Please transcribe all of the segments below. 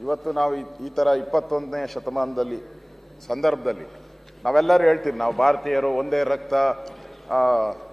ಇವತ್ತು ನಾವು ಈ- ಥರ ಇಪ್ಪತ್ತೊಂದನೇ ಶತಮಾನದಲ್ಲಿ ಸಂದರ್ಭದಲ್ಲಿ ನಾವೆಲ್ಲರೂ ಹೇಳ್ತೀವಿ, ನಾವು ಭಾರತೀಯರು, ಒಂದೇ ರಕ್ತ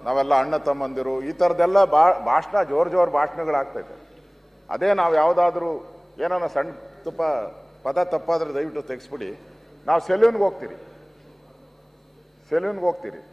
ನಾವೆಲ್ಲ ಅಣ್ಣ ತಮ್ಮಂದಿರು, ಈ ಥರದ್ದೆಲ್ಲ ಬಾ, ಭಾಷಣ, ಜೋರು ಜೋರು ಭಾಷಣಗಳಾಗ್ತೈತೆ ಅದೇ ನಾವು ಯಾವುದಾದ್ರೂ ಏನಾನ ಸಣ್ಣ ತುಪ್ಪ, ಪದ ತಪ್ಪಾದ್ರೆ ದಯವಿಟ್ಟು ತೆಗೆಸ್ಬಿಡಿ. ನಾವು ಸೆಲ್ಯೂನ್ಗೆ ಹೋಗ್ತೀರಿ. ಸೆಲ್ಯೂನ್ಗೆ ಹೋಗ್ತೀರಿ.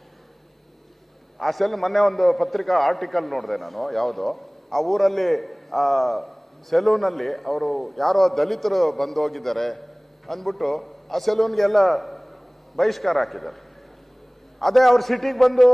ಆ ಸೆಲ್, ಮೊನ್ನೆ ಒಂದು ಪತ್ರಿಕಾ, ಆರ್ಟಿಕಲ್ ನೋಡಿದೆ ನಾನು, ಯಾವುದೋ. ಆ ಊರಲ್ಲಿ ಸೆಲೂನಲ್ಲಿ ಅವರು ಯಾರೋ ದಲಿತರು ಬಂದು ಹೋಗಿದ್ದಾರೆ ಅಂದ್ಬಿಟ್ಟು ಆ ಸೆಲೂನ್ಗೆಲ್ಲ ಬಹಿಷ್ಕಾರ ಹಾಕಿದ್ದಾರೆ. ಅದೇ ಅವ್ರು ಸಿಟಿಗೆ ಬಂದು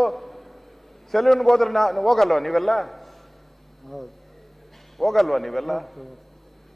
ಸೆಲೂನ್ಗೆ ಹೋದ್ರೆ ನಾನು ಹೋಗಲ್ವ ನೀವೆಲ್ಲ? ಹೋಗಲ್ವಾ ನೀವೆಲ್ಲ?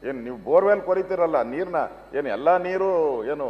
ಏನು ನೀವು ಬೋರ್ವೆಲ್ ಕೊರಿತೀರಲ್ಲ ನೀರನ್ನ ಏನು ಎಲ್ಲ ನೀರು ಏನು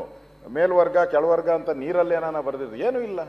ಮೇಲ್ವರ್ಗ, ಕೆಳವರ್ಗ ಅಂತ ನೀರಲ್ಲಿ ಏನಾನ ಬರೆದಿದ್ದು? ಏನೂ ಇಲ್ಲ.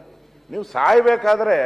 ನೀವು ಸಾಯ್ಬೇಕಾದ್ರೆ,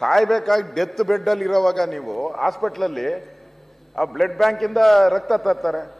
ಸಾಯ್ಬೇಕಾಗಿ ಡೆತ್ ಬೆಡ್ಡಲ್ಲಿ ಇರೋವಾಗ ನೀವು ಹಾಸ್ಪಿಟ್ಲಲ್ಲಿ ಆ ಬ್ಲಡ್ ಬ್ಯಾಂಕಿಂದ ರಕ್ತ ತರ್ತಾರೆ.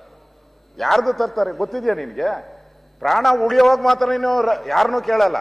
ಯಾರ್ದು ತರ್ತಾರೆ? ಗೊತ್ತಿದೆಯಾ ನಿನಗೆ? ಪ್ರಾಣ ಉಳಿಯೋವಾಗ ಮಾತ್ರ ನೀನು ಯಾರನ್ನೂ ಕೇಳಲ್ಲ.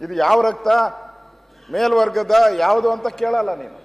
ಇದು ಯಾವ ರಕ್ತ? ಮೇಲ್ವರ್ಗದ ಯಾವುದು ಅಂತ ಕೇಳಲ್ಲ ನೀನು.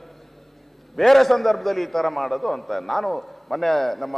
ಬೇರೆ ಸಂದರ್ಭದಲ್ಲಿ ಈ ಥರ ಮಾಡೋದು ಅಂತ ನಾನು ಮೊನ್ನೆ ನಮ್ಮ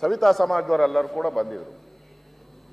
ಸವಿತಾ ಸಮಾಜದವರೆಲ್ಲರೂ ಕೂಡ ಬಂದಿದ್ರು.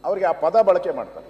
ಅವ್ರಿಗೆ ಆ ಪದ ಬಳಕೆ ಮಾಡ್ತಾರೆ.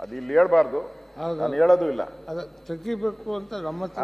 ಅದು ಇಲ್ಲಿ ಹೇಳ್ಬಾರ್ದು. ನಾನು ಹೇಳೋದು ಇಲ್ಲ. ಅದು ತೆಗಿಬೇಕು ಅಂತ ನಮ್ಮ ಹತ್ರ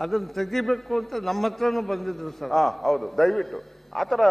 ಅದನ್ನ ತೆಗಿಬೇಕು ಅಂತ ನಮ್ಮ ಹತ್ರನೂ ಬಂದಿದ್ರು ಸರ್. ಹಾ ಹೌದು. ದಯವಿಟ್ಟು. ಆ ಥರ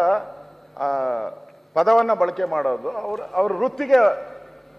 ಪದವನ್ನು ಬಳಕೆ ಮಾಡೋದು ಅವ್ರ ಅವ್ರ ವೃತ್ತಿಗೆ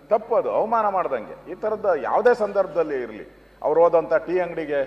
ತಪ್ಪೋದು ಅವಮಾನ ಮಾಡ್ದಂಗೆ. ಈ ಥರದ್ದು ಯಾವುದೇ ಸಂದರ್ಭದಲ್ಲಿ ಇರಲಿ. ಅವ್ರು ಹೋದಂಥ ಟೀ ಅಂಗಡಿಗೆ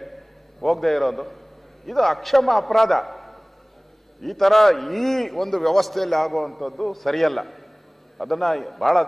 ಹೋಗದೆ ಇರೋದು. ಇದು ಅಕ್ಷಮ ಅಪರಾಧ. ಈ ಥರ ಈ ಒಂದು ವ್ಯವಸ್ಥೆಯಲ್ಲಿ ಆಗುವಂಥದ್ದು ಸರಿಯಲ್ಲ. ಅದನ್ನು ಭಾಳ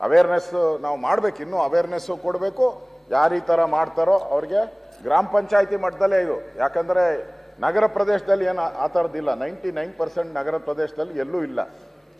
ಅವೇರ್ನೆಸ್ ನಾವು ಮಾಡಬೇಕು. ಇನ್ನೂ ಅವೇರ್ನೆಸ್ಸು ಕೊಡಬೇಕು. ಯಾರು ಈ ಥರ ಮಾಡ್ತಾರೋ ಅವ್ರಿಗೆ ಗ್ರಾಮ ಪಂಚಾಯಿತಿ ಮಟ್ಟದಲ್ಲೇ ಇದು. ಯಾಕಂದರೆ ನಗರ ಪ್ರದೇಶದಲ್ಲಿ ಏನು ಆ ಥರದ್ದಿಲ್ಲ ನೈಂಟಿ ನೈನ್ ಪರ್ಸೆಂಟ್ ನಗರ ಪ್ರದೇಶದಲ್ಲಿ ಎಲ್ಲೂ ಇಲ್ಲ.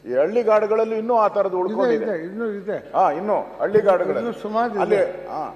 ಈ ಹಳ್ಳಿಗಾಡುಗಳಲ್ಲಿ ಇನ್ನೂ ಆ ಥರದ್ದು ಉಳ್ಕೊಂಡಿದೆ. ಇನ್ನೂ ಇದೆ. ಹಾ ಇನ್ನು ಹಳ್ಳಿಗಾಡುಗಳಲ್ಲಿ ಸುಮಾರು. ಅಲ್ಲಿ ಹಾ.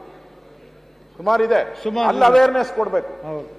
ಸುಮಾರು ಇದೆ. ಸುಮಾರು ಅಲ್ಲಿ. ಅವೇರ್ನೆಸ್ ಕೊಡಬೇಕು.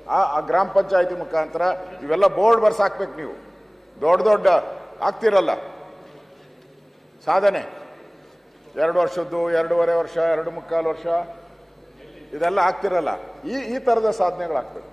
ಆ ಗ್ರಾಮ ಪಂಚಾಯಿತಿ ಮುಖಾಂತರ ಇವೆಲ್ಲ ಬೋರ್ಡ್ ಬರ್ಸ್ ಹಾಕ್ಬೇಕು ನೀವು. ದೊಡ್ಡ ದೊಡ್ಡ ಆಗ್ತಿರಲ್ಲ. ಸಾಧನೆ. ಎರಡು ವರ್ಷದ್ದು ಎರಡೂವರೆ ವರ್ಷ ಎರಡು ಮುಕ್ಕಾಲು ವರ್ಷ. ಇದೆಲ್ಲ ಆಗ್ತಿರಲ್ಲ. ಈ ಈ ಥರದ ಸಾಧನೆಗಳು ಹಾಕ್ಬೇಕು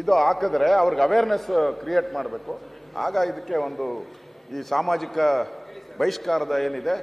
ಇದು ಹಾಕಿದ್ರೆ ಅವ್ರಿಗೆ ಅವೇರ್ನೆಸ್ ಕ್ರಿಯೇಟ್ ಮಾಡಬೇಕು. ಆಗ ಇದಕ್ಕೆ ಒಂದು ಈ ಸಾಮಾಜಿಕ ಬಹಿಷ್ಕಾರದ ಏನಿದೆ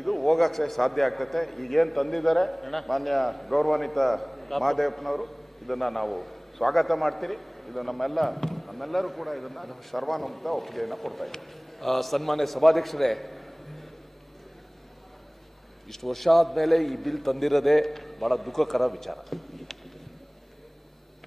ಇದು ಹೋಗಕ್ಕೆ ಸಾಧ್ಯ ಆಗ್ತೈತೆ. ಈಗೇನು ತಂದಿದ್ದಾರೆ ಮಾನ್ಯ ಗೌರವಾನ್ವಿತ ಮಹಾದೇವಪ್ಪನವರು ಇದನ್ನ ನಾವು ಸ್ವಾಗತ ಮಾಡ್ತೀರಿ. ಇದು ನಮ್ಮೆಲ್ಲ ನಮ್ಮೆಲ್ಲರೂ ಕೂಡ ಇದನ್ನ ಸರ್ವಾನುಮತ ಒಪ್ಪಿಗೆಯನ್ನು ಕೊಡ್ತಾ ಇದ್ದೀವಿ. ಸನ್ಮಾನ್ಯ ಸಭಾಧ್ಯಕ್ಷರೇ ಇಷ್ಟು ವರ್ಷ ಆದಮೇಲೆ ಈ ಬಿಲ್ ತಂದಿರೋದೇ ಬಹಳ ದುಃಖಕರ ವಿಚಾರ.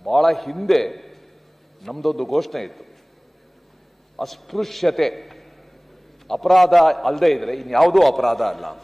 ಬಹಳ ಹಿಂದೆ ನಮ್ದೊಂದು ಘೋಷಣೆ ಇತ್ತು. ಅಸ್ಪೃಶ್ಯತೆ, ಅಪರಾಧ ಅಲ್ಲದೆ ಇದ್ರೆ ಇನ್ಯಾವುದೂ ಅಪರಾಧ ಅಲ್ಲ ಅಂತ.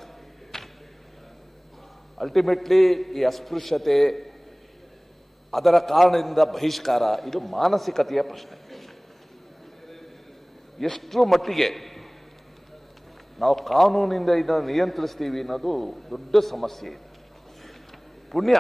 ಅಲ್ಟಿಮೇಟ್ಲಿ ಈ ಅಸ್ಪೃಶ್ಯತೆ ಅದರ ಕಾರಣದಿಂದ ಬಹಿಷ್ಕಾರ, ಇದು ಮಾನಸಿಕತೆಯ ಪ್ರಶ್ನೆ. ಎಷ್ಟು ಮಟ್ಟಿಗೆ ನಾವು ಕಾನೂನಿಂದ ಇದನ್ನು ನಿಯಂತ್ರಿಸ್ತೀವಿ ಅನ್ನೋದು ದೊಡ್ಡ ಸಮಸ್ಯೆ ಇದೆ. ಪುಣ್ಯ.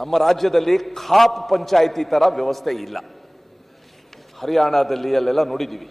ನಮ್ಮ ರಾಜ್ಯದಲ್ಲಿ ಖಾಪ್ ಪಂಚಾಯಿತಿ ತರ ವ್ಯವಸ್ಥೆ ಇಲ್ಲ. ಹರಿಯಾಣದಲ್ಲಿ ಅಲ್ಲೆಲ್ಲ ನೋಡಿದ್ದೀವಿ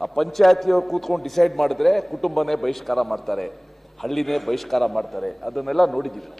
ಆ ಪಂಚಾಯತಿಯವ್ರು ಕೂತ್ಕೊಂಡು ಡಿಸೈಡ್ ಮಾಡಿದ್ರೆ ಕುಟುಂಬನೇ ಬಹಿಷ್ಕಾರ ಮಾಡ್ತಾರೆ, ಹಳ್ಳಿನೇ ಬಹಿಷ್ಕಾರ ಮಾಡ್ತಾರೆ, ಅದನ್ನೆಲ್ಲ ನೋಡಿದ್ದೀವಿ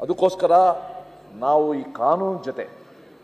ಅದಕ್ಕೋಸ್ಕರ ನಾವು ಈ ಕಾನೂನು ಜೊತೆ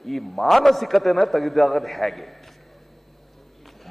ಈ ಮಾನಸಿಕತೆನ ತೆಗೆದಾಗದು ಹೇಗೆ?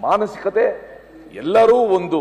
ಮಾನಸಿಕತೆ ಎಲ್ಲರೂ ಒಂದು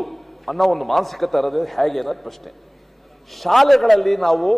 ಅನ್ನೋ ಒಂದು ಮಾನಸಿಕತೆ ಇರೋದು ಹೇಗೆ ಅನ್ನೋದು ಪ್ರಶ್ನೆ. ಶಾಲೆಗಳಲ್ಲಿ ನಾವು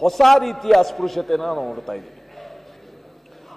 ಹೊಸ ರೀತಿಯ ಅಸ್ಪೃಶ್ಯತೆನ ನಾವು ನೋಡ್ತಾ ಇದ್ದೀವಿ.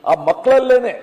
ಆ ಮಕ್ಕಳಲ್ಲೇನೆ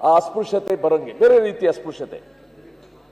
ಆ ಅಸ್ಪೃಶ್ಯತೆ ಬರೋಂಗೆ, ಬೇರೆ ರೀತಿಯ ಅಸ್ಪೃಶ್ಯತೆ.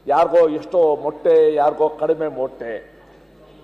ಯಾರಿಗೋ ಎಷ್ಟೋ ಮೊಟ್ಟೆ, ಯಾರಿಗೋ ಕಡಿಮೆ ಮೊಟ್ಟೆ,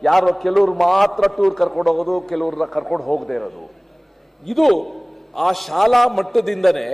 ಯಾರೋ ಕೆಲವ್ರು ಮಾತ್ರ ಟೂರ್ ಕರ್ಕೊಂಡು ಹೋಗೋದು, ಕೆಲವ್ರನ್ನ ಕರ್ಕೊಂಡು ಹೋಗದೆ ಇರೋದು. ಇದು ಆ ಶಾಲಾ ಮಟ್ಟದಿಂದನೇ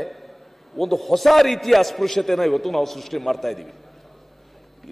ಒಂದು ಹೊಸ ರೀತಿಯ ಅಸ್ಪೃಶ್ಯತೆನ ಇವತ್ತು ನಾವು ಸೃಷ್ಟಿ ಮಾಡ್ತಾ ಇದ್ದೀವಿ.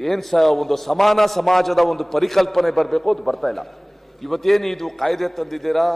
ಏನು ಸ, ಒಂದು ಸಮಾನ ಸಮಾಜದ ಒಂದು ಪರಿಕಲ್ಪನೆ ಬರಬೇಕು ಅದು ಬರ್ತಾ ಇಲ್ಲ. ಇವತ್ತೇನು ಇದು ಕಾಯ್ದೆ ತಂದಿದ್ದೀರಾ?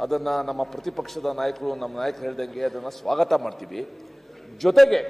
ಅದನ್ನು ನಮ್ಮ ಪ್ರತಿಪಕ್ಷದ ನಾಯಕರು, ನಮ್ಮ ನಾಯಕರು ಹೇಳ್ದಂಗೆ ಅದನ್ನು ಸ್ವಾಗತ ಮಾಡ್ತೀವಿ. ಜೊತೆಗೆ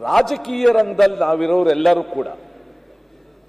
ರಾಜಕೀಯ ರಂಗದಲ್ಲಿ ನಾವಿರೋರೆಲ್ಲರೂ ಕೂಡ,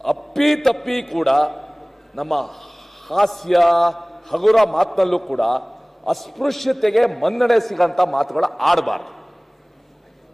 ಅಪ್ಪಿ ತಪ್ಪಿ ಕೂಡ, ನಮ್ಮ ಹಾಸ್ಯ, ಹಗುರ ಮಾತಿನಲ್ಲೂ ಕೂಡ ಅಸ್ಪೃಶ್ಯತೆಗೆ ಮನ್ನಣೆ ಸಿಗಂತ ಮಾತುಗಳ ಆಡಬಾರ್ದು.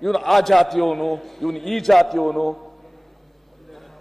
ಇವನು ಆ ಜಾತಿಯವನು, ಇವನು ಈ ಜಾತಿಯವನು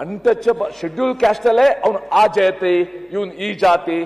ಅನ್ಟಚಬ ಶೆಡ್ಯೂಲ್ ಕ್ಯಾಸ್ಟ್ ಅಲ್ಲೇ ಅವನು ಆ ಜಾತಿ, ಇವನು ಈ ಜಾತಿ.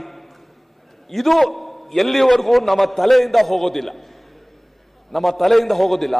ಇದು ಎಲ್ಲಿವರೆಗೂ ನಮ್ಮ ತಲೆಯಿಂದ ಹೋಗೋದಿಲ್ಲ. ನಮ್ಮ ತಲೆಯಿಂದ ಹೋಗೋದಿಲ್ಲ.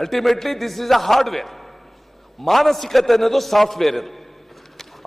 Ultimately this is a hardware ಮಾನಸಿಕತೆ ಅನ್ನೋದು ಸಾಫ್ಟ್ವೇರ್ ಅದು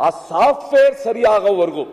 ಆ ಸಾಫ್ಟ್ವೇರ್ ಸರಿಯಾಗೋವರೆಗೂ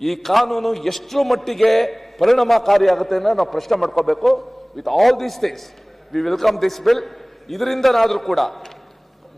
ಈ ಕಾನೂನು ಎಷ್ಟು ಮಟ್ಟಿಗೆ ಪರಿಣಾಮಕಾರಿಯಾಗುತ್ತೆ ಅನ್ನೋ ನಾವು ಪ್ರಶ್ನೆ ಮಾಡ್ಕೋಬೇಕು. With all these things we welcome this bill ಇದರಿಂದನಾದರೂ ಕೂಡ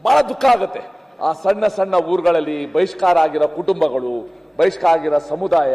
ಬಹಳ ದುಃಖ ಆಗುತ್ತೆ. ಆ ಸಣ್ಣ ಸಣ್ಣ ಊರುಗಳಲ್ಲಿ ಬಹಿಷ್ಕಾರ ಆಗಿರೋ ಕುಟುಂಬಗಳು ಬಹಿಷ್ಕಾರ ಆಗಿರೋ ಸಮುದಾಯ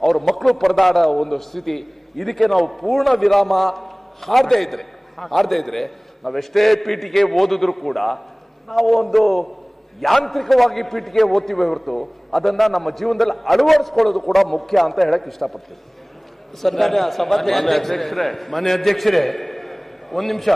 ಅವ್ರ ಮಕ್ಕಳು ಪರದಾಡ ಒಂದು ಸ್ಥಿತಿ ಇದಕ್ಕೆ ನಾವು ಪೂರ್ಣ ವಿರಾಮ ಹಾಡದೇ ಇದ್ರೆ ಹಾಡದೇ ಇದ್ರೆ ನಾವೆಷ್ಟೇ ಪೀಠಿಗೆ ಓದಿದ್ರು ಕೂಡ ನಾವು ಒಂದು ಯಾಂತ್ರಿಕವಾಗಿ ಪೀಠಿಗೆ ಓದ್ತೀವಿ ಹೊರತು ಅದನ್ನ ನಮ್ಮ ಜೀವನದಲ್ಲಿ ಅಳವಡಿಸ್ಕೊಳ್ಳೋದು ಕೂಡ ಮುಖ್ಯ ಅಂತ ಹೇಳಕ್ ಇಷ್ಟಪಡ್ತೀನಿ. ಸಭಾಧ್ಯಕ್ಷರೇ. ಮಾನ್ಯ ಅಧ್ಯಕ್ಷರೇ ಒಂದು ನಿಮಿಷ.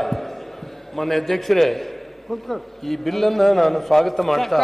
ಮಾನ್ಯ ಅಧ್ಯಕ್ಷರೇ ಈ ಬಿಲ್ಲನ್ನು ನಾನು ಸ್ವಾಗತ ಮಾಡ್ತಾ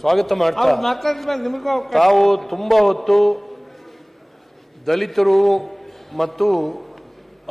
ಸ್ವಾಗತ ಮಾಡ್ತಾ ತಾವು ತುಂಬ ಹೊತ್ತು ದಲಿತರು ಮತ್ತು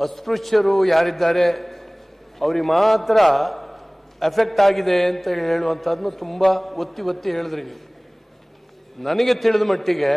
ಅಸ್ಪೃಶ್ಯರು ಯಾರಿದ್ದಾರೆ ಅವ್ರಿಗೆ ಮಾತ್ರ ಎಫೆಕ್ಟ್ ಆಗಿದೆ ಅಂತ ಹೇಳುವಂಥದ್ದನ್ನು ತುಂಬ ಒತ್ತಿ ಒತ್ತಿ ಹೇಳಿದ್ರಿ ನೀವು. ನನಗೆ ತಿಳಿದ ಮಟ್ಟಿಗೆ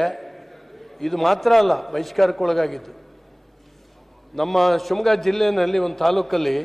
ಇದು ಮಾತ್ರ ಅಲ್ಲ ಬಹಿಷ್ಕಾರಕ್ಕೊಳಗಾಗಿದ್ದು ನಮ್ಮ ಶಿವಮೊಗ್ಗ ಜಿಲ್ಲೆಯಲ್ಲಿ ಒಂದು ತಾಲೂಕಲ್ಲಿ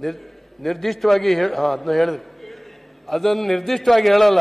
ನಿರ್ ನಿರ್ದಿಷ್ಟವಾಗಿ ಹೇಳ ಹಾಂ ಅದನ್ನ ಹೇಳಿದ್ರು. ಅದನ್ನು ನಿರ್ದಿಷ್ಟವಾಗಿ ಹೇಳಲ್ಲ.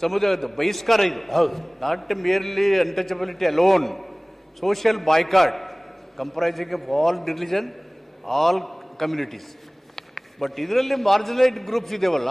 ಸಮುದಾಯದ ಬಹಿಷ್ಕಾರ ಇದು. ಹೌದು. Not merely untouchability alone social boycott comprising of all religion all communities but ಇದರಲ್ಲಿ ಮಾರ್ಜಿನೈಟ್ ಗ್ರೂಪ್ಸ್ ಇದೆವಲ್ಲ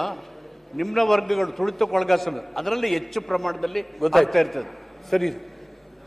ನಿಮ್ನ ವರ್ಗಗಳು ತುಳಿತಕ್ಕೊಳಗ ಸಮ ಅದರಲ್ಲಿ ಹೆಚ್ಚು ಪ್ರಮಾಣದಲ್ಲಿ ಗೊತ್ತಾಗ್ತಾ ಇರ್ತದೆ. ಸರಿ.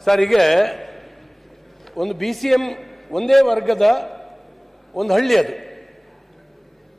ಸರ್ ಹೀಗೆ ಒಂದು ಬಿ ಸಿ ಎಂ ಒಂದೇ ವರ್ಗದ ಒಂದು ಹಳ್ಳಿ ಅದು.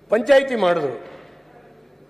ಪಂಚಾಯಿತಿ ಮಾಡಿದ್ರು.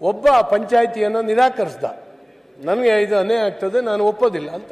ಒಬ್ಬ ಆ ಪಂಚಾಯಿತಿಯನ್ನು ನಿರಾಕರಿಸ್ದ. ನನಗೆ ಇದು ಅನ್ಯಾಯ ಆಗ್ತದೆ, ನಾನು ಒಪ್ಪೋದಿಲ್ಲ ಅಂತ.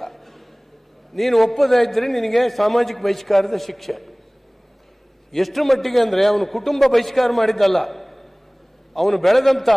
ನೀನು ಒಪ್ಪದೇ ಇದ್ದರೆ ನಿನಗೆ ಸಾಮಾಜಿಕ ಬಹಿಷ್ಕಾರದ ಶಿಕ್ಷೆ. ಎಷ್ಟು ಮಟ್ಟಿಗೆ ಅಂದರೆ ಅವನು ಕುಟುಂಬ ಬಹಿಷ್ಕಾರ ಮಾಡಿದ್ದಲ್ಲ. ಅವನು ಬೆಳೆದಂಥ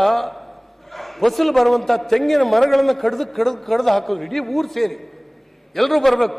ಫಸಲು ಬರುವಂಥ ತೆಂಗಿನ ಮರಗಳನ್ನು ಕಡ್ದು ಕಡ್ದು ಕಡ್ದು ಹಾಕೋದು, ಇಡೀ ಊರು ಸೇರಿ. ಎಲ್ಲರೂ ಬರಬೇಕು.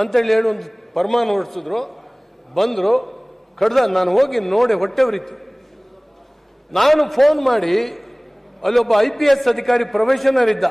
ಅಂತೇಳಿ ಹೇಳಿ ಒಂದು ಪರಮಾನ ಹೊರಡಿಸಿದ್ರು ಬಂದರು, ಕಡ್ದ, ನಾನು ಹೋಗಿ ನೋಡಿ ಹೊಟ್ಟೆ ಉರಿತು. ನಾನು ಫೋನ್ ಮಾಡಿ, ಅಲ್ಲೊಬ್ಬ ಐ ಪಿ ಎಸ್ ಅಧಿಕಾರಿ ಪ್ರೊಫೆಷನರ್ ಇದ್ದ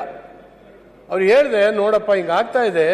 ಅವ್ರು ಹೇಳಿದೆ, ನೋಡಪ್ಪ, ಹಿಂಗೆ ಆಗ್ತಾ ಇದೆ.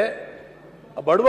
ಬಡವ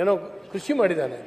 ಏನೋ ಕೃಷಿ ಮಾಡಿದ್ದಾನೆ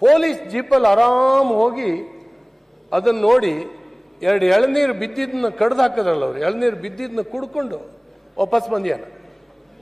ಪೊಲೀಸ್ ಜೀಪಲ್ಲಿ ಆರಾಮ್ ಹೋಗಿ ಅದನ್ನು ನೋಡಿ ಎರಡು ಎಳನೀರು ಬಿದ್ದಿದ್ದನ್ನ ಕಡ್ದು ಹಾಕಿದ್ರಲ್ಲ ಅವ್ರು. ಎಳನೀರು ಬಿದ್ದಿದ್ದನ್ನ ಕುಡ್ಕೊಂಡು ವಾಪಸ್ ಬಂದಿಯಾನ.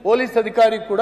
ಪೊಲೀಸ್ ಅಧಿಕಾರಿ ಕೂಡ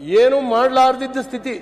ಏನೂ ಮಾಡಲಾರ್ದಿದ್ದ ಸ್ಥಿತಿ.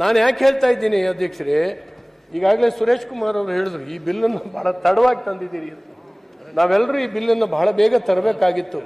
ನಾನು ಯಾಕೆ ಹೇಳ್ತಾ ಇದ್ದೀನಿ ಅಧ್ಯಕ್ಷರೇ ಈಗಾಗಲೇ ಸುರೇಶ್ ಕುಮಾರ್ ಅವರು ಹೇಳಿದ್ರು ಈ ಬಿಲ್ಲನ್ನು ಬಹಳ ತಡವಾಗಿ ತಂದಿದ್ದೀರಿ. ನಾವೆಲ್ಲರೂ ಈ ಬಿಲ್ಲನ್ನು ಬಹಳ ಬೇಗ ತರಬೇಕಾಗಿತ್ತು.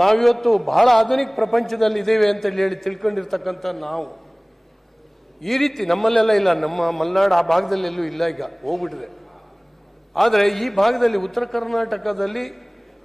ನಾವಿವತ್ತು ಬಹಳ ಆಧುನಿಕ ಪ್ರಪಂಚದಲ್ಲಿ ಇದ್ದೇವೆ ಅಂತ ಹೇಳಿ ತಿಳ್ಕೊಂಡಿರ್ತಕ್ಕಂಥ ನಾವು ಈ ರೀತಿ ನಮ್ಮಲ್ಲೆಲ್ಲ ಇಲ್ಲ ನಮ್ಮ ಮಲೆನಾಡು ಆ ಭಾಗದಲ್ಲಿ ಎಲ್ಲೂ ಇಲ್ಲ ಈಗ ಹೋಗ್ಬಿಟ್ಟಿದೆ. ಆದರೆ ಈ ಭಾಗದಲ್ಲಿ ಉತ್ತರ ಕರ್ನಾಟಕದಲ್ಲಿ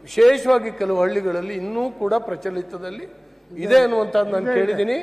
ವಿಶೇಷವಾಗಿ ಕೆಲವು ಹಳ್ಳಿಗಳಲ್ಲಿ ಇನ್ನೂ ಕೂಡ ಪ್ರಚಲಿತದಲ್ಲಿ ಇದೆ ಅನ್ನುವಂಥದ್ದು ನಾನು ಕೇಳಿದ್ದೀನಿ.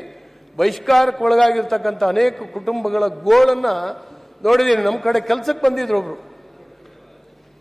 ಬಹಿಷ್ಕಾರಕ್ಕೊಳಗಾಗಿರ್ತಕ್ಕಂಥ ಅನೇಕ ಕುಟುಂಬಗಳ ಗೋಳನ್ನು ನೋಡಿದ್ದೀನಿ ನಮ್ಮ ಕಡೆ ಕೆಲಸಕ್ಕೆ ಬಂದಿದ್ರು ಒಬ್ರು.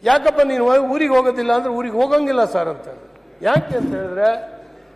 ಯಾಕಪ್ಪ, ನೀನು ಊರಿಗೆ ಹೋಗೋದಿಲ್ಲ ಅಂದ್ರೆ ಊರಿಗೆ ಹೋಗಂಗಿಲ್ಲ ಸರ್ ಅಂತ ಯಾಕೆ ಅಂತ ಹೇಳಿದ್ರೆ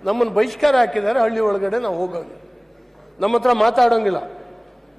ನಮ್ಮನ್ನು ಬಹಿಷ್ಕಾರ ಹಾಕಿದ್ದಾರೆ, ಹಳ್ಳಿ ಒಳಗಡೆ ನಾವು ಹೋಗಂಗಿಲ್ಲ. ನಮ್ಮ ಹತ್ರ ಮಾತಾಡೋಂಗಿಲ್ಲ.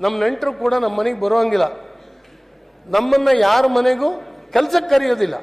ನಮ್ಮ ನೆಂಟರು ಕೂಡ ನಮ್ಮ ಮನೆಗೆ ಬರೋಂಗಿಲ್ಲ. ನಮ್ಮನ್ನ ಯಾರ ಮನೆಗೂ ಕೆಲಸಕ್ಕೆ ಕರೆಯೋದಿಲ್ಲ.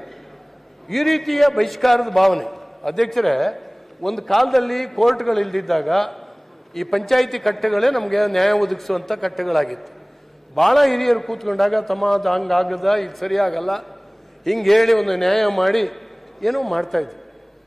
ಈ ರೀತಿಯ ಬಹಿಷ್ಕಾರದ ಭಾವನೆ. ಅಧ್ಯಕ್ಷರೇ, ಒಂದು ಕಾಲದಲ್ಲಿ ಕೋರ್ಟ್ಗಳು ಇಲ್ದಿದ್ದಾಗ ಈ ಪಂಚಾಯಿತಿ ಕಟ್ಟೆಗಳೇ ನಮಗೆ ನ್ಯಾಯ ಒದಗಿಸುವಂಥ ಕಟ್ಟೆಗಳಾಗಿತ್ತು. ಭಾಳ ಹಿರಿಯರು ಕೂತ್ಕೊಂಡಾಗ ತಮ್ಮ ಅದು ಹಂಗಾಗದ ಈಗ ಸರಿಯಾಗಲ್ಲ ಹಿಂಗೆ ಹೇಳಿ ಒಂದು ನ್ಯಾಯ ಮಾಡಿ ಏನೋ ಮಾಡ್ತಾ ಇದ್ವಿ.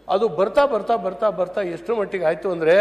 ಅದು ಬರ್ತಾ ಬರ್ತಾ ಬರ್ತಾ ಬರ್ತಾ ಎಷ್ಟು ಮಟ್ಟಿಗೆ ಆಯಿತು ಅಂದರೆ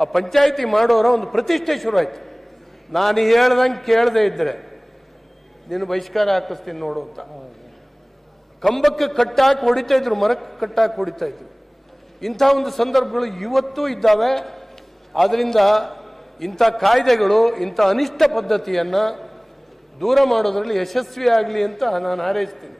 ಆ ಪಂಚಾಯಿತಿ ಮಾಡೋರ ಒಂದು ಪ್ರತಿಷ್ಠೆ ಶುರುವಾಯಿತು ನಾನು ಹೇಳ್ದಂಗೆ ಕೇಳದೆ ಇದ್ದರೆ ನೀನು ಬಹಿಷ್ಕಾರ ಹಾಕಿಸ್ತೀನಿ ನೋಡು ಅಂತ. ಕಂಬಕ್ಕೆ ಕಟ್ಟಾಕಿ ಹೊಡಿತಾ ಇದ್ರು, ಮರಕ್ಕೆ ಕಟ್ಟಾಕಿ ಹೊಡಿತಾ ಇದ್ರು. ಇಂಥ ಒಂದು ಸಂದರ್ಭಗಳು ಇವತ್ತೂ ಇದ್ದಾವೆ. ಆದ್ದರಿಂದ ಇಂಥ ಕಾಯ್ದೆಗಳು, ಇಂಥ ಅನಿಷ್ಟ ಪದ್ಧತಿಯನ್ನು ದೂರ ಮಾಡೋದರಲ್ಲಿ ಯಶಸ್ವಿ ಆಗಲಿ ಅಂತ ನಾನು ಹಾರೈಸ್ತೀನಿ.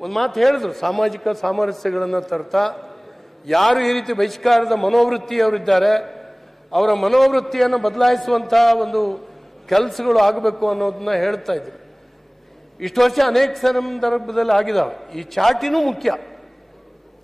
ಒಂದು ಮಾತು ಹೇಳಿದ್ರು, ಸಾಮಾಜಿಕ ಸಾಮರಸ್ಯಗಳನ್ನು ತರ್ತಾ, ಯಾರು ಈ ರೀತಿ ಬಹಿಷ್ಕಾರದ ಮನೋವೃತ್ತಿಯವರಿದ್ದಾರೆ ಅವರ ಮನೋವೃತ್ತಿಯನ್ನು ಬದಲಾಯಿಸುವಂಥ ಒಂದು ಕೆಲಸಗಳು ಆಗಬೇಕು ಅನ್ನೋದನ್ನ ಹೇಳ್ತಾ ಇದ್ರು. ಇಷ್ಟು ವರ್ಷ ಅನೇಕ ಸಂದರ್ಭದಲ್ಲಿ ಆಗಿದಾವೆ. ಈ ಚಾಟಿನೂ ಮುಖ್ಯ.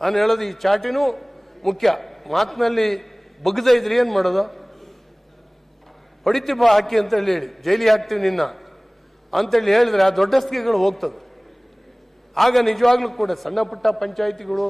ನಾನು ಹೇಳೋದು ಈ ಚಾಟಿನೂ ಮುಖ್ಯ. ಮಾತಿನಲ್ಲಿ ಬಗ್ಗದ ಇದ್ರೆ ಏನು ಮಾಡೋದು? ಹೊಡಿತಿ ಬಾ, ಹಾಕಿ ಅಂತೇಳಿ ಹೇಳಿ. ಜೈಲಿಗೆ ಹಾಕ್ತೀವಿ ನಿನ್ನ. ಅಂತೇಳಿ ಹೇಳಿದ್ರೆ ಆ ದೊಡ್ಡಸ್ತಿಗೆಗಳು ಹೋಗ್ತದೆ. ಆಗ ನಿಜವಾಗ್ಲೂ ಕೂಡ ಸಣ್ಣ ಪುಟ್ಟ ಪಂಚಾಯಿತಿಗಳು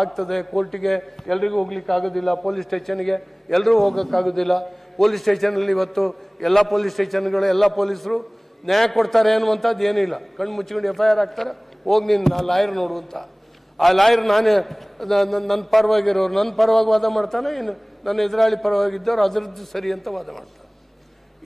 ಆಗ್ತದೆ ಕೋರ್ಟಿಗೆ. ಎಲ್ರಿಗೂ ಹೋಗ್ಲಿಕ್ಕೆ ಆಗೋದಿಲ್ಲ, ಪೊಲೀಸ್ ಸ್ಟೇಷನ್ಗೆ. ಎಲ್ಲರೂ ಹೋಗೋಕ್ಕಾಗೋದಿಲ್ಲ. ಪೊಲೀಸ್ ಸ್ಟೇಷನಲ್ಲಿ ಇವತ್ತು ಎಲ್ಲ ಪೊಲೀಸ್ ಸ್ಟೇಷನ್ಗಳು, ಎಲ್ಲ ಪೊಲೀಸರು ನ್ಯಾಯ ಕೊಡ್ತಾರೆ ಅನ್ನುವಂಥದ್ದು ಏನಿಲ್ಲ ಕಣ್ಣು ಮುಚ್ಕೊಂಡು ಎಫ್ ಐ ಆರ್ ಹಾಕ್ತಾರೆ. ಹೋಗಿ ನಿನ್ನ ನಾ ಲಾಯರ್ ನೋಡುವಂತ ಆ ಲಾಯರ್ ನಾನೇ ನನ್ನ ಪರವಾಗಿರೋರು. ನನ್ನ ಪರವಾಗಿ ವಾದ ಮಾಡ್ತಾನೆ, ಇನ್ನು ನನ್ನ ಎದುರಾಳಿ ಪರವಾಗಿದ್ದವರು ಅದರದ್ದು ಸರಿ ಅಂತ ವಾದ ಮಾಡ್ತಾರೆ.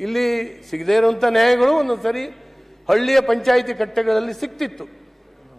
ಇಲ್ಲಿ ಸಿಗದೇ ಇರುವಂಥ ನ್ಯಾಯಗಳು ಒಂದೊಂದು ಸರಿ ಹಳ್ಳಿಯ ಪಂಚಾಯಿತಿ ಕಟ್ಟೆಗಳಲ್ಲಿ ಸಿಕ್ತಿತ್ತು.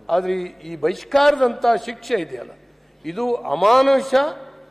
ಆದರೆ ಈ- ಬಹಿಷ್ಕಾರದಂಥ ಶಿಕ್ಷೆ ಇದೆಯಲ್ಲ, ಇದು ಅಮಾನುಷ,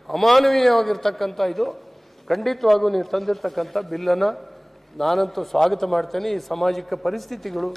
ಅಮಾನವೀಯವಾಗಿರ್ತಕ್ಕಂಥ ಇದು ಖಂಡಿತವಾಗೂ ನೀವು ತಂದಿರ್ತಕ್ಕಂಥ ಬಿಲ್ಲನ್ನು ನಾನಂತೂ ಸ್ವಾಗತ ಮಾಡ್ತೇನೆ. ಈ ಸಾಮಾಜಿಕ ಪರಿಸ್ಥಿತಿಗಳು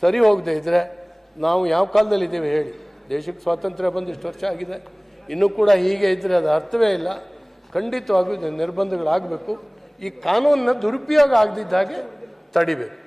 ಸರಿ ಹೋಗದೆ ಇದ್ದರೆ ನಾವು ಯಾವ ಕಾಲದಲ್ಲಿದ್ದೇವೆ ಹೇಳಿ. ದೇಶಕ್ಕೆ ಸ್ವಾತಂತ್ರ್ಯ ಬಂದು ಇಷ್ಟು ವರ್ಷ ಆಗಿದೆ. ಇನ್ನೂ ಕೂಡ ಹೀಗೆ ಇದ್ದರೆ ಅದು ಅರ್ಥವೇ ಇಲ್ಲ. ಖಂಡಿತವಾಗೂ ಇದು ನಿರ್ಬಂಧಗಳಾಗಬೇಕು. ಈ ಕಾನೂನನ್ನ ದುರುಪಯೋಗ ಆಗದಿದ್ದ ಹಾಗೆ ತಡಿಬೇಕು.